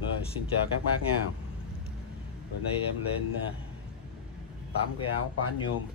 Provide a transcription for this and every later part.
Rồi, xin chào các bác nha. Bữa nay em lên à, 8 cái áo khóa nhôm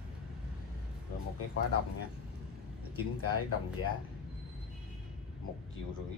Rồi một cái khóa đồng nha. Chín cái đồng giá một triệu rưỡi.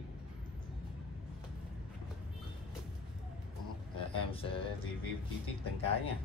Rồi em sẽ review chi tiết từng cái nha.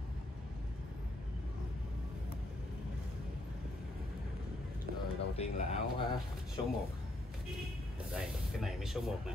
Rồi, đầu tiên là áo à, số 1 Đây, cái này mới số 1 nè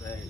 đây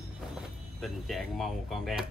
tình trạng màu còn đẹp.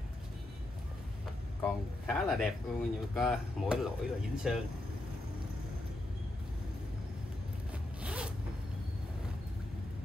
Còn khá là đẹp luôn, nhưng có mỗi lỗi là dính sơn.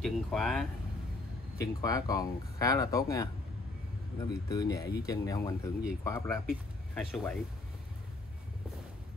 Chân khóa chân khóa còn khá là tốt nha. Nó bị tưa nhẹ dưới chân này, không ảnh hưởng gì khóa rapid 2 số 7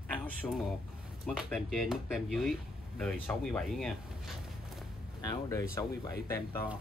áo số 1 mất tem trên, mất tem dưới, đời 67 nha. Áo đời 67 tem to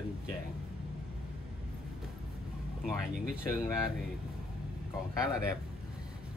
tình trạng. Ngoài những vết sơn ra thì còn khá là đẹp.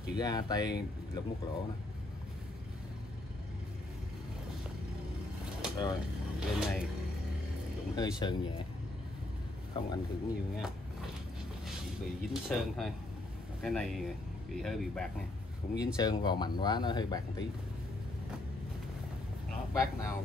Chữ A tay lục một lỗ này. rồi, bên này cũng hơi sơn nhẹ. Không ảnh hưởng nhiều nha. Chỉ bị dính sơn thôi. Cái này bị hơi bị bạc nè. Cũng dính sơn vào mạnh quá, nó hơi bạc một tí. Nó bác nào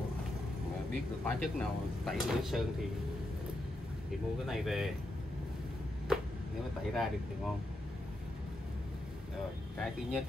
biết được hóa chất nào tẩy được sơn thì thì mua cái này về. Nếu mà tẩy ra được thì ngon. Rồi cái thứ nhất.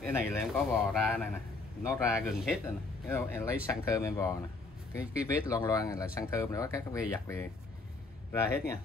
Cái này là em có vò ra này nè. Nó ra gần hết rồi nè. Cái đâu em lấy xăng thơm em vò nè. Cái cái vết loang loang này là xăng thơm nữa các cái ve giặt thì ra hết nha.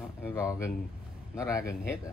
Đó, em vò gần nó ra gần hết rồi.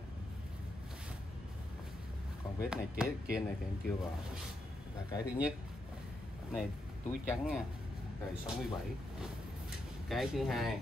Còn vết này kế kia này thì em chưa vò là cái thứ nhất. Này túi trắng nha. Rồi 67 cái thứ hai.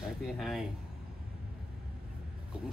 Cái thứ hai. Cũng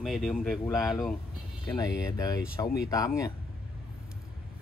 medium regular luôn. Cái này đời 68 nha.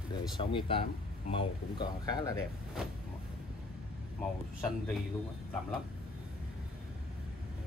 Đời 68 màu cũng còn khá là đẹp. Màu xanh rì luôn đậm lắm.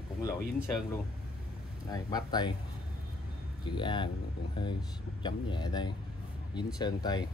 Cũng lỗi dính sơn luôn. Đây, bắt tay. Chữ A cũng hơi chấm nhẹ đây. Dính sơn tay.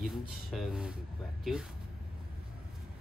Dính sơn vạt trước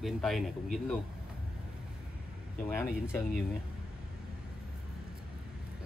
bên tay này cũng dính luôn. Trong áo này dính sơn nhiều nha.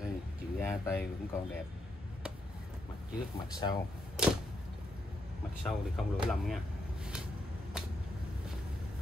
Đây, chữ A tay vẫn còn đẹp. Mặt trước mặt sau. Mặt sau thì không lỗi lầm nha.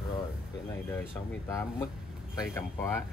Rồi cái này đời 68 mức tay cầm khóa.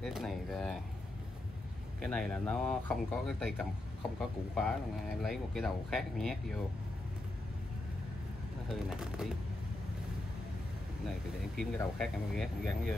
Cái này là cái này là nó không có cái tay cầm không có củ khóa luôn em lấy một cái đầu khác nhét vô hơi nặng tí. Này thì để em kiếm cái đầu khác em ghé em gắn vô.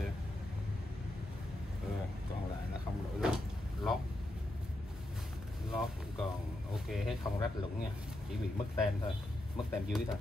Ừ, còn lại là không lỗi lót lót lót cũng còn ok hết không rách lũng nha. Chỉ bị mất tem thôi mất tem dưới thôi.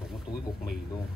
Cũng túi bột mì luôn.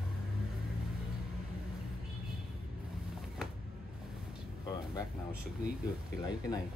Rồi bác nào xử lý được thì lấy cái này.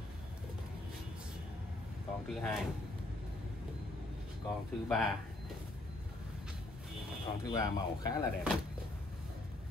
Con thứ hai. Con thứ ba con thứ ba màu khá là đẹp.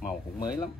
Màu cũng mới lắm.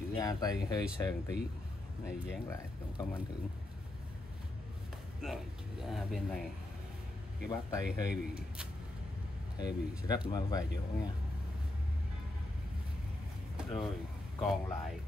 Chữ A tay hơi sờn tí. Này, dán lại, cũng không ảnh hưởng. Rồi, chữ A bên này. Cái bát tay hơi bị hơi bị rách mà vài chỗ nha. Rồi, còn lại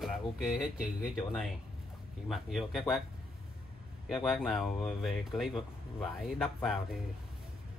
là ok hết trừ cái chỗ này. Thì mặc vô các bác các bác nào về lấy vải đắp vào thì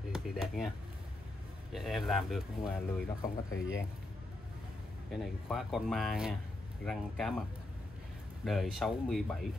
thì, thì đẹp nha. Vậy em làm được nhưng mà lười nó không có thời gian. Cái này khóa con ma nha răng cá mập. Đời 67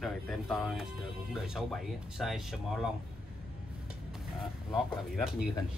đời tem to đời cũng đời 67 size small long. À, lót là bị rách như hình.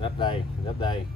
Rách đây rách đây.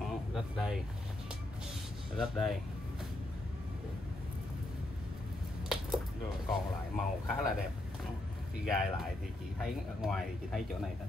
Đó, rách đây rất đây. Rồi, còn lại màu khá là đẹp. Khi gài lại thì chỉ thấy, ở ngoài thì chỉ thấy chỗ này thôi.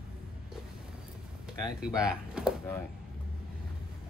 Cái thứ ba. Rồi.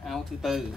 Áo thứ tư.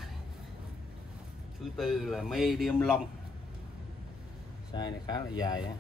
Thứ tư là medium long. Size này khá là dài á.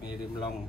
Medium long.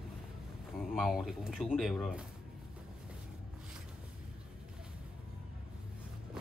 Màu thì cũng xuống đều rồi.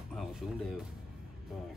Màu xuống đều rồi.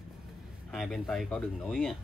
Hai bên tay có đường nối nha.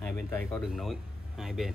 Hai bên tay có đường nối hai bên.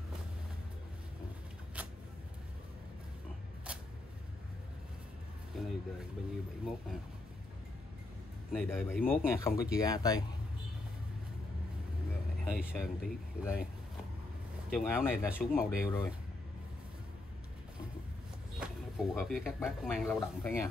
Cái này đời bao nhiêu? 71 nè. Này đời 71 nha không có chữ A tay. Rồi, hơi sơn tí đây. Trong áo này là xuống màu đều rồi. Phù hợp với các bác mang lao động phải nha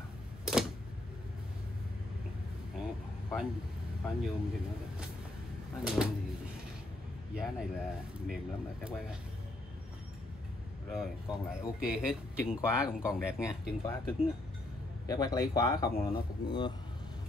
Đó, khóa khóa nhôm thì nó khóa nhôm thì giá này là mềm lắm rồi, các bác ơi. Rồi, còn lại ok hết, chân khóa cũng còn đẹp nha, chân khóa cứng các bác lấy khóa không là nó cũng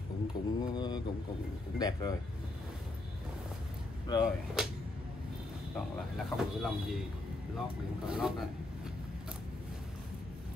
cũng cũng cũng cũng cũng đẹp rồi. Rồi, còn lại là không lỗi lầm gì, lót thì còn lót đây.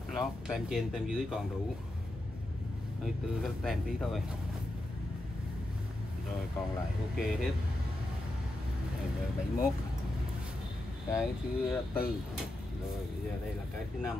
Lót, tem trên, tem dưới còn đủ. Hơi tư, cái tem tí thôi rồi còn lại ok hết. Đây, 71 cái thứ tư. Rồi bây giờ đây là cái thứ năm.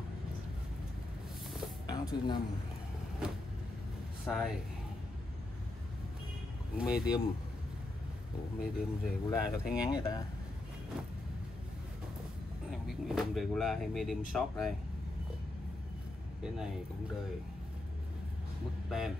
Áo thứ năm. Size. Medium. Ủa, medium regular cho thấy ngắn người ta? Em biết medium regular hay medium short đây. Cái này cũng đời mức tem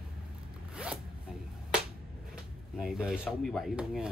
này đời 67 luôn nha.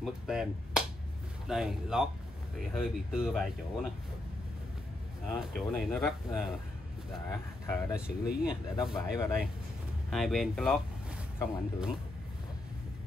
Mức tem đây lót. Thì hơi bị tưa vài chỗ nè. Đó, chỗ này nó rất là đã thợ đã xử lý nha đã đắp vải vào đây. Hai bên cái lót không ảnh hưởng.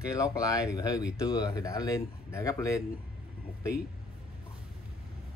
Cái lót lai thì hơi bị tưa thì đã lên đã gấp lên một tí.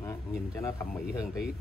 Đó, nhìn cho nó thẩm mỹ hơn tí.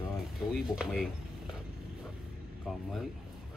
Rồi túi bột mì còn mới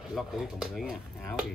lót túi còn mới nha. Áo thì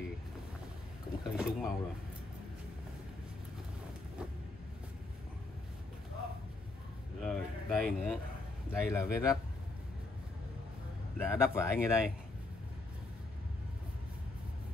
cũng hơi xuống màu rồi. Rồi, đây nữa. Đây là vết rách. Đã đắp vải ngay đây.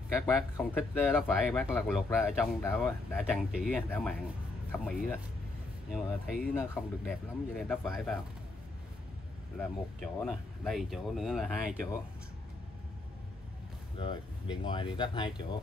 Các bác không thích ờ, đắp vải, bác là lột ra ở trong đã đã chằng chỉ, đã mạng thẩm mỹ rồi. Nhưng mà thấy nó không được đẹp lắm, cho nên đắp vải vào. Là một chỗ nè, đây chỗ nữa là hai chỗ. Rồi bề ngoài thì rách hai chỗ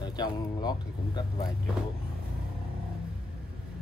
ở trong lót thì cũng rách vài chỗ.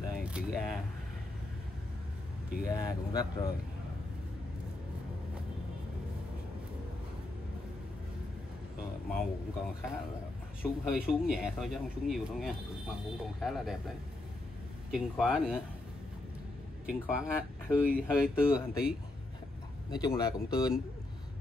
Đây chữ A. Chữ A cũng rách rồi. Rồi, màu cũng còn khá là xuống hơi xuống nhẹ thôi chứ không xuống nhiều đâu nha. Màu cũng còn khá là đẹp đấy. Chân khóa nữa. Chân khóa hơi hơi tưa một tí. Nói chung là cũng tưa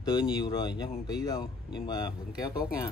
tưa nhiều rồi chứ không tí đâu. Nhưng mà vẫn kéo tốt nha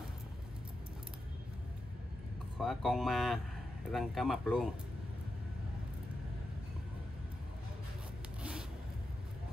khóa con ma răng cá mập luôn.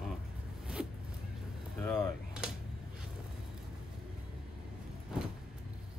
Ừ. Rồi.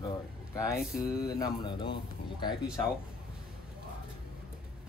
Rồi cái thứ năm rồi đúng không? Cái thứ sáu.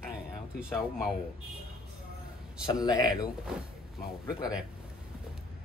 À, áo thứ sáu màu xanh lè luôn. Màu rất là đẹp.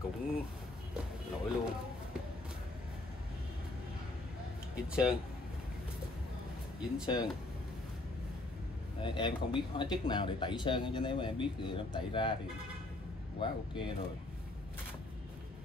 Cũng nổi luôn. Dính sơn dính sơn. Đây, em không biết hóa chất nào để tẩy sơn chứ nếu mà em biết thì em tẩy ra thì quá ok rồi.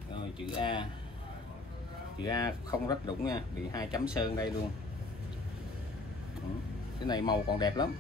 Rồi chữ A. Chữ A không rất đúng nha bị hai chấm sơn đây luôn. Ừ, cái này màu còn đẹp lắm.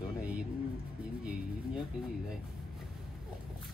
Chỗ này dính dính gì dính nhớt cái gì đây?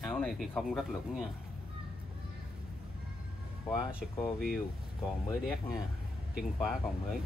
Áo này thì không rất lũng nha. Khóa Scoville còn mới đét nha chân khóa còn mới.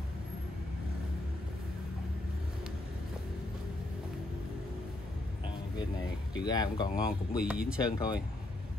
Bên này chữ A cũng còn ngon, cũng bị dính sơn thôi.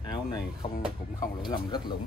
Áo này không, cũng không lỗi lầm, rất lũng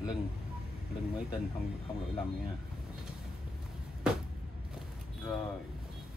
lưng lưng mới tinh, không không lỗi lầm nha. Rồi,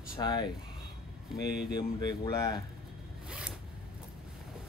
size medium regular.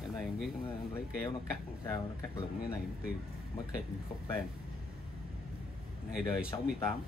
Cái này không biết nó lấy kéo nó cắt sao, nó cắt lủng cái này cũng tiêu, mất hết khúc tàn này đời 68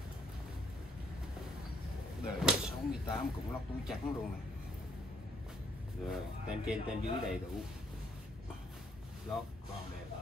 đời 68 cũng lót túi trắng luôn này. Rồi tem trên, tem dưới đầy đủ. Lót còn đẹp.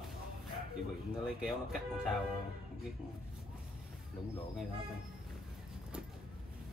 Chỉ bị nó lấy kéo nó cắt làm sao không biết đúng độ ngay đó thôi.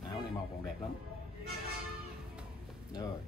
Áo này màu còn đẹp lắm. Rồi.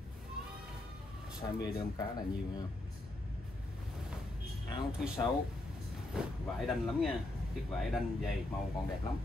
Sami đơm cá là nhiều nha. Áo thứ sáu. Vải đanh lắm nha. Chiếc vải đanh dày, màu còn đẹp lắm.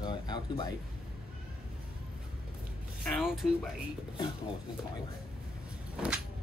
Rồi, áo thứ bảy áo thứ bảy. À, ngồi xuống mỏi quá.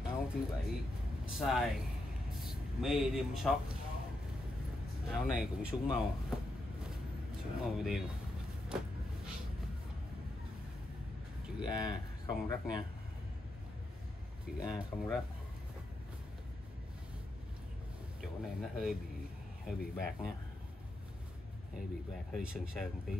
Áo thứ bảy, size medium short áo này cũng súng màu. Súng màu đều. Chữ A không rách nha. Chữ A không rách. Chỗ này nó hơi bị hơi bị bạc nha. Hơi bị bạc, hơi sần sần tí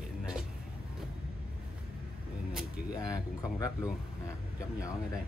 bên này bên này chữ A cũng không rách luôn. À, chấm nhỏ ngay đây.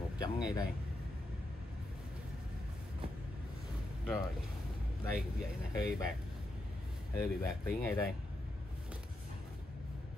Một chấm ngay đây. Rồi. Đây cũng vậy nè hơi bạc. Hơi bị bạc tí ngay đây.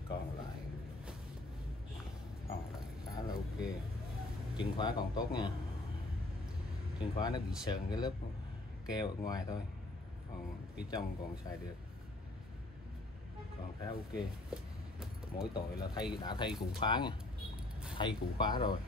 Còn lại. Còn lại khá là ok. Chân khóa còn tốt nha. Chân khóa nó bị sờn cái lớp keo ở ngoài thôi. Còn phía trong còn xài được. Còn khá ok mỗi tội là thay, đã thay cụ khóa nha. Thay cụ khóa rồi.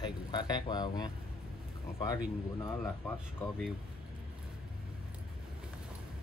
Thay cụ khóa khác vào nha. Còn khóa ring của nó là khóa Scorpio.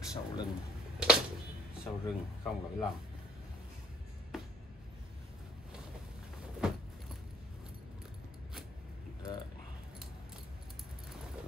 Sau lưng. Sau rừng, không lỗi lầm.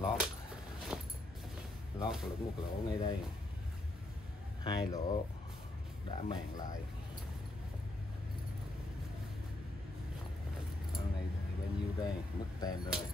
Lót. Lót lũng một lỗ ngay đây. Hai lỗ đã màng lại. Con này bao nhiêu đây? Mất tem rồi.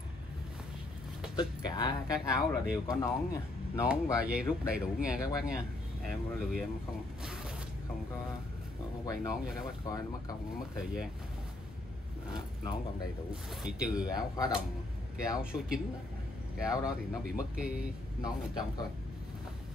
Tất cả các áo là đều có nón nha. Nón và dây rút đầy đủ nha các bác nha. Em lười em không không có, có quay nón cho các bác coi nó mất công mất thời gian. Đó, nón còn đầy đủ. Chỉ trừ áo khóa đồng cái áo số 9 đó. cái áo đó thì nó bị mất cái nón bên trong thôi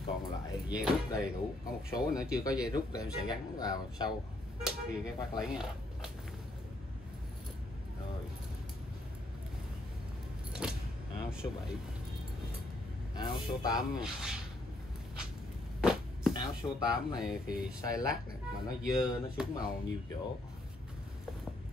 còn lại dây rút đầy đủ có một số nữa chưa có dây rút thì em sẽ gắn vào sau khi các bác lấy nha. Rồi. Áo số 7 áo số 8 áo số 8 này thì sai lát này, mà nó dơ nó xuống màu nhiều chỗ.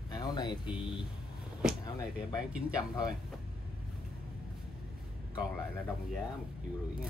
Áo này thì áo này thì em bán 900 thôi. Còn lại là đồng giá một triệu rưỡi nha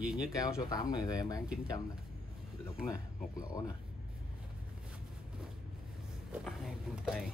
duy nhất cái áo số 8 này thì em bán 900 này lũng nè, một lỗ nè. Hai bên tay.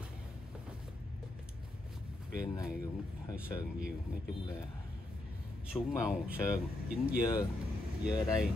Bên này cũng hơi sờn nhiều, nói chung là xuống màu sờn, dính dơ dơ đây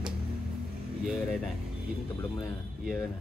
dơ đây nè, dính tùm lum nè, dơ nè.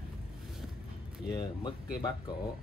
Dơ, mất cái bát cổ.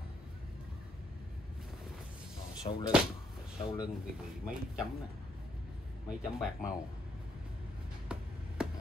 Còn lưng sâu lưng thì bị mấy chấm nè, mấy chấm bạc màu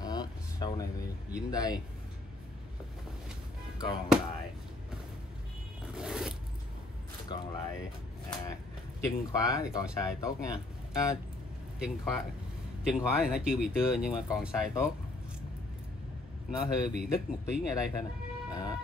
đó, sau này thì dính đây. Còn lại. Còn lại à, chân khóa thì còn xài tốt nha. À, chân khóa chân khóa thì nó chưa bị tưa nhưng mà còn xài tốt. Nó hơi bị đứt một tí ngay đây thôi nè. Đó.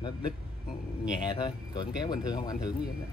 nó đứt nhẹ thôi còn kéo bình thường không ảnh hưởng gì hết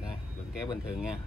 đây vẫn kéo bình thường nha.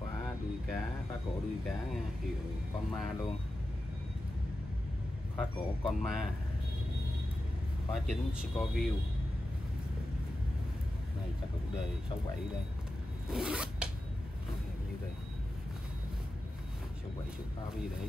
Khóa đuôi cá, khóa cổ đuôi cá nha. Hiệu con ma luôn. Khóa cổ con ma. Khóa chính Scorpio này, chắc cũng đề 67 đây. Như đây. 67 số 8 gì đấy.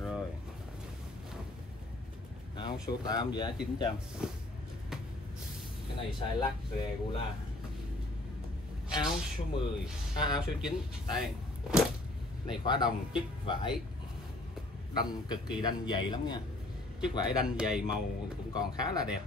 Rồi. Áo số 8 giá 900 cái này size lắc regular. Áo số 10 à, áo số 9 đây. Này khóa đồng chất vải đanh cực kỳ đanh dày lắm nha. Chất vải đanh dày màu cũng còn khá là đẹp.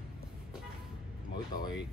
Mỗi tội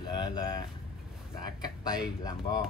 là là đã cắt tay làm bo.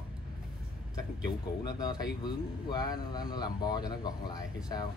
Chắc chủ cũ nó, nó thấy vướng quá nó, nó làm bo cho nó gọn lại hay sao?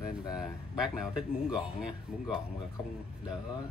Nên là bác nào thích muốn gọn nha, muốn gọn mà không đỡ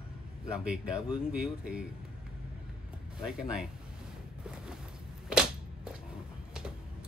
làm việc đỡ vướng víu thì lấy cái này.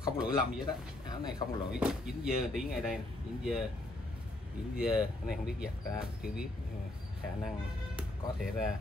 Không lỗi lầm gì đó áo này không lỗi, dính dơ tí ngay đây dính dơ dính dơ, cái này không biết giặt ra, chưa biết khả năng có thể ra.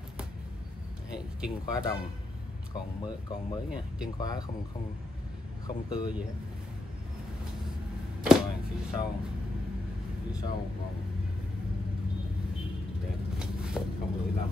Chân khóa đồng, còn mới còn mới nha, chân khóa không không không tươi gì hết. Rồi, phía sau phía sau còn đẹp, không gửi lắm.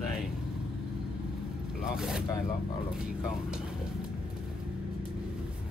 Đây, lót để coi lót bảo lỗi gì không?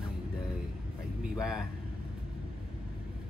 Này đời 73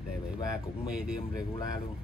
đề 73 cũng medium regular luôn.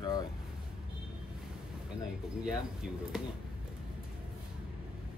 Rồi, cái này cũng giá một triệu rưỡi nha.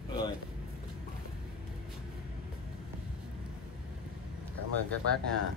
Rồi. Cảm ơn các bác nha.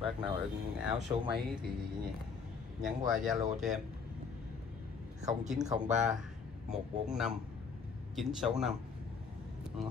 Bác nào ưng áo số mấy thì nhắn qua zalo cho em. 0903 145 965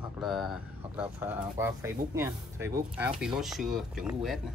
hoặc là hoặc là à, qua Facebook nha. Facebook áo pilot xưa chuẩn US nè.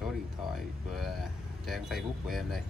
Số điện thoại và trang Facebook của em đây.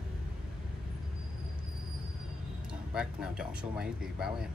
À, bác nào chọn số mấy thì báo em.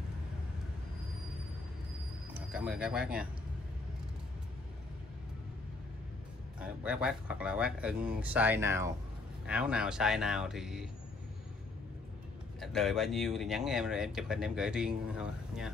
À, cảm ơn các bác nha. Quét bác hoặc là quát ưng size nào, áo nào, size nào thì đời bao nhiêu thì nhắn em rồi em chụp hình em gửi riêng thôi nha.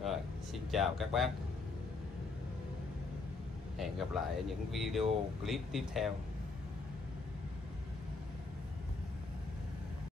Rồi, xin chào các bác. Hẹn gặp lại ở những video clip tiếp theo.